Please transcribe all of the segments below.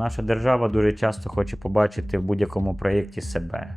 Наша держава дуже часто хоче побачити в будь-якому проєкті себе.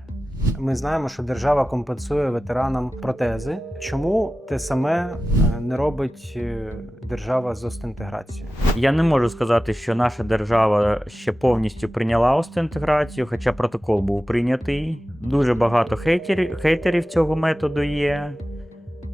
Ми знаємо, що держава компенсує ветеранам протези. Чому те саме е, не робить е, держава з остінтеграцією? Я не можу сказати, що наша держава ще повністю прийняла остеінтеграцію, хоча протокол був прийнятий. Дуже багато хейтерів, хейтерів цього методу є.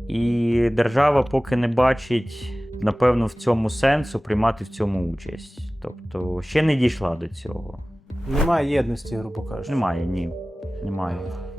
І держава поки не бачить, напевно, в цьому сенсу приймати в цьому участь. Тобто ще не дійшла до цього. Немає єдності, грубо кажучи. Немає, ні. Немає.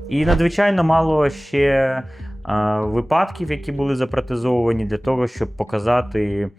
І надзвичайно мало ще а, випадків, які були запротезовані для того, щоб показати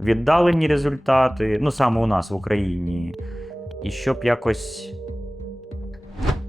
віддалені результати, ну саме у нас в Україні, і щоб якось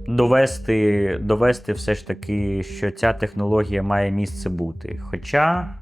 довести, довести все ж таки, що ця технологія має місце бути. Хоча.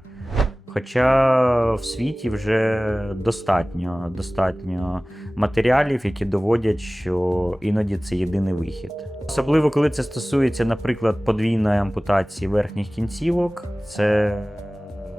Хоча в світі вже достатньо, достатньо матеріалів, які доводять, що іноді це єдиний вихід. Особливо коли це стосується, наприклад, подвійної ампутації верхніх кінцівок, це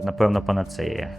напевно панацея.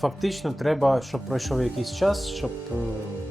Фактично, треба, щоб пройшов якийсь час, щоб е,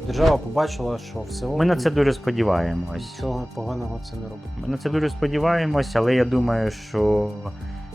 держава побачила, що все Ми на це дуже сподіваємось. нічого поганого це не робить. Ми на це дуже сподіваємось, але я думаю, що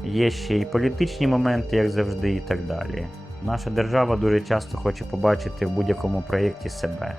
є ще і політичні моменти, як завжди, і так далі. Наша держава дуже часто хоче побачити в будь-якому проєкті себе.